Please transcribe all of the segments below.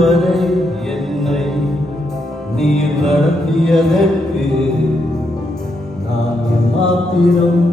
இதுவரை என்னை நீ நடத்தியதற்கு நான் மாத்திரம்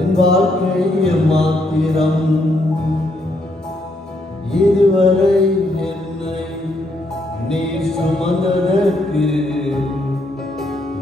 என் வாழ்க்கை மாத்திரம். இதுவரை என்னை நீ சுமந்ததற்கு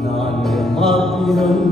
நான் மாத்திரம்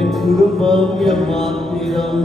என் குடும்பம் மாத்திரம்.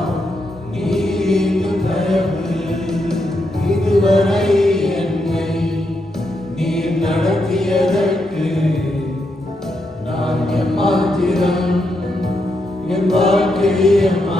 Lord, dear.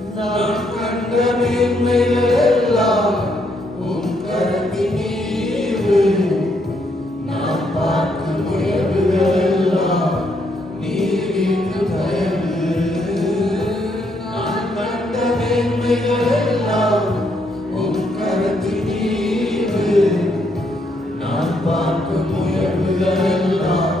பார்க்கும் உயர்வுகள் எல்லாம்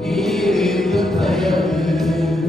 நீர் என்று தயவு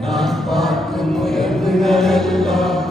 நான் பார்க்கும் உயர்வுகளெல்லாம்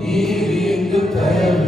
நீர் இங்கு தயவு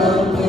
Well.